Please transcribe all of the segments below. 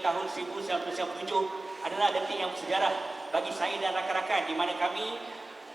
tahun 1997 adalah detik yang bersejarah bagi saya dan rakan-rakan di mana kami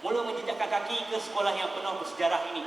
mula menjejakkan kaki ke sekolah yang penuh bersejarah ini.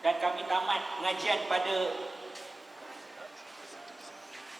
Dan kami tamat pengajian pada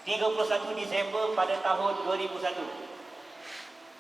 31 Disember pada tahun 2001.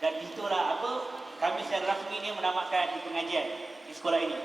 Dan itulah apa kami secara rasmi ini menamatkan di pengajian di sekolah ini.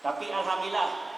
Tapi Alhamdulillah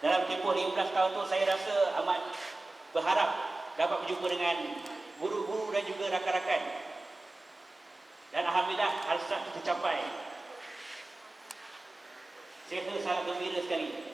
dalam tempoh 15 tahun tu saya rasa amat berharap dapat berjumpa dengan guru-guru dan juga rakan-rakan. Dan Alhamdulillah hasrat itu tercapai. Saya sangat gembira sekali.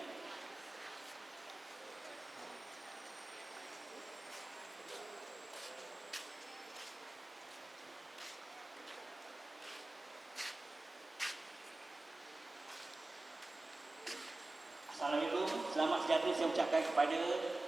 Assalamualaikum, selamat sejahtera saya ucapkan kepada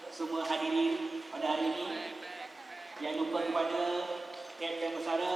semua hadirin pada hari ini. Yang lupa kepada Kapten Besara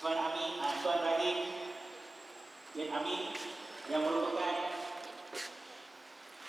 Tuan Amin, uh, Tuan Rahim Tuan Amin yang merupakan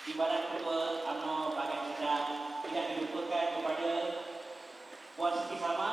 Timbalan Ketua UMNO Bahagian Sedang tidak dilupakan kepada Puan Siti Sama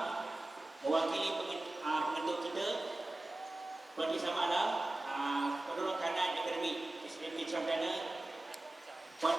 mewakili uh, pengetuk kita Puan Siti Sama adalah uh, penolong kanan akademik SMK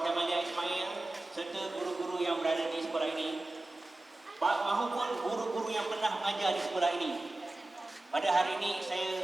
Kamalia Ismail serta guru-guru yang berada di sekolah ini maupun guru-guru yang pernah mengajar di sekolah ini. Pada hari ini saya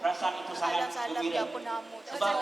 perasaan itu sangat gembira. Sebab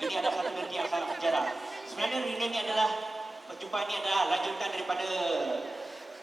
ini adalah satu ganti yang sangat sejarah. Sebenarnya ini, ini adalah perjumpaan ini adalah lanjutan daripada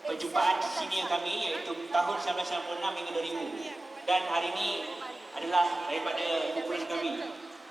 perjumpaan senior kami iaitu tahun 1996 hingga 2000. Dan hari ini adalah daripada kumpulan kami.